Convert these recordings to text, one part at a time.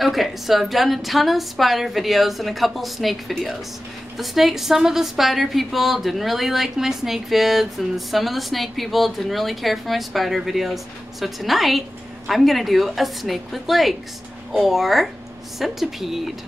Okay, so I've done a ton of spider videos and a couple snake videos. The snake, some of the spider people didn't really like my snake vids and some of the snake people didn't really care for my spider videos. So tonight, I'm gonna do a snake with legs, or centipede.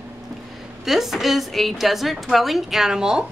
This is a desert dwelling animal.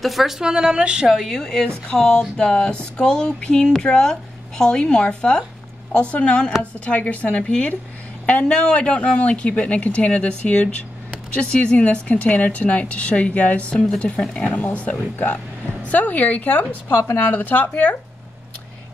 The first one that I'm gonna show you is called the Scolopendra polymorpha, also known as the tiger centipede. And no, I don't normally keep it in a container this huge. Just using this container tonight to show you guys some of the different animals that we've got. So here he comes, popping out of the top here.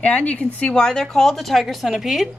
And you can see why they're called the tiger centipede.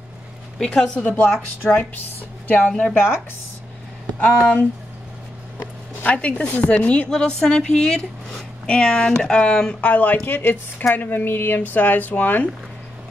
Because of the black stripes down their backs. Um, I think this is a neat little centipede. And um, I like it. It's kind of a medium-sized one.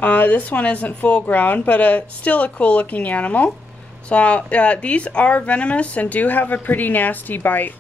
Uh, this one isn't full grown, but a, still a cool looking animal. So uh, these are venomous and do have a pretty nasty bite.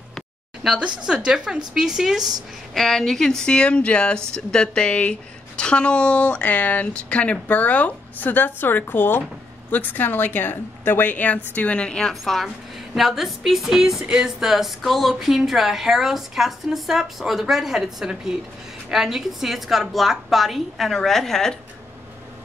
Now this is a different species and you can see them just that they tunnel and kind of burrow. So that's sort of cool. Looks kind of like a, the way ants do in an ant farm. Now this species is the Scolopendra heros castaniceps or the red-headed centipede. And you can see it's got a black body and a red head.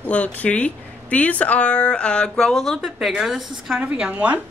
Little cutie. These are uh, grow a little bit bigger. This is kind of a young one.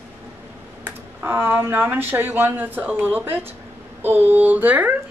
Um, now I'm going to show you one that's a little bit older.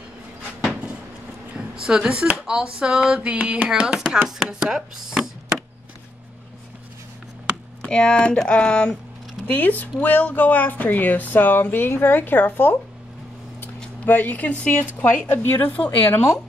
So this is also the Heros castaniceps. And um, these will go after you, so I'm being very careful. But you can see it's quite a beautiful animal.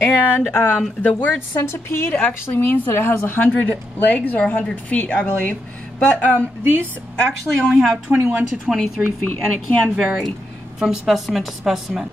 And um, the word centipede actually means that it has 100 legs or 100 feet, I believe. But um, these actually only have 21 to 23 feet, and it can vary from specimen to specimen.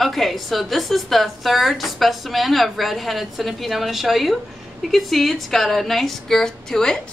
Okay, so this is the third specimen of red-headed centipede I'm going to show you. You can see it's got a nice girth to it.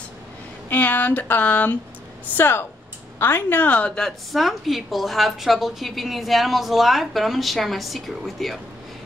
And um, so, I know that some people have trouble keeping these animals alive, but I'm going to share my secret with you.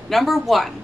Number one,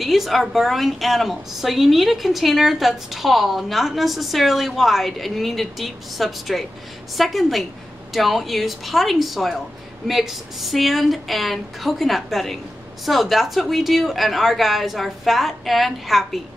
these are burrowing animals, so you need a container that's tall, not necessarily wide, and you need a deep substrate. Secondly, don't use potting soil. Mix sand and coconut bedding. So that's what we do, and our guys are fat and happy.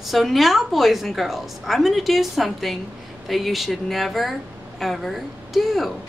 So now, boys and girls, I'm going to do something that you should never, ever do.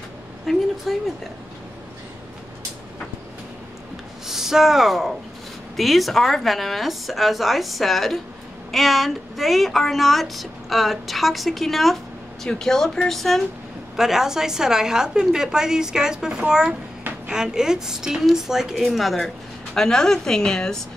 I'm going to play with it. So, these are venomous, as I said, and they are not uh, toxic enough to kill a person, but as I said, I have been bit by these guys before, and it stings like a mother. Another thing is,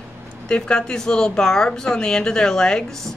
they've got these little barbs on the end of their legs,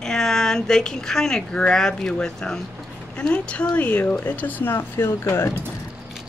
and they can kind of grab you with them. And I tell you, it does not feel good.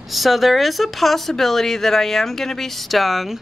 So there is a possibility that I am going to be stung.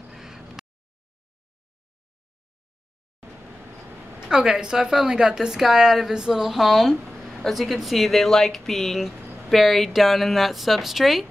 Okay, so I finally got this guy out of his little home. As you can see, they like being buried down in that substrate.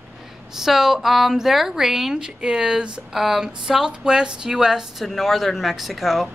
So um, their range is um, southwest U.S. to northern Mexico.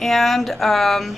And um,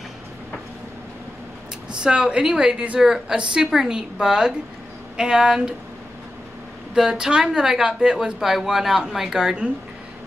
so anyway, these are a super neat bug. And the time that I got bit was by one out in my garden.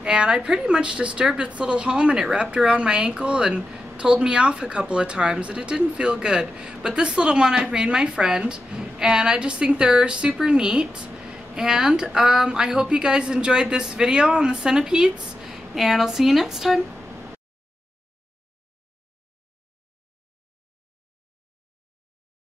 And I pretty much disturbed its little home and it wrapped around my ankle and told me off a couple of times and it didn't feel good. But this little one I've made my friend and I just think they're super neat. And um, I hope you guys enjoyed this video on the centipedes and I'll see you next time.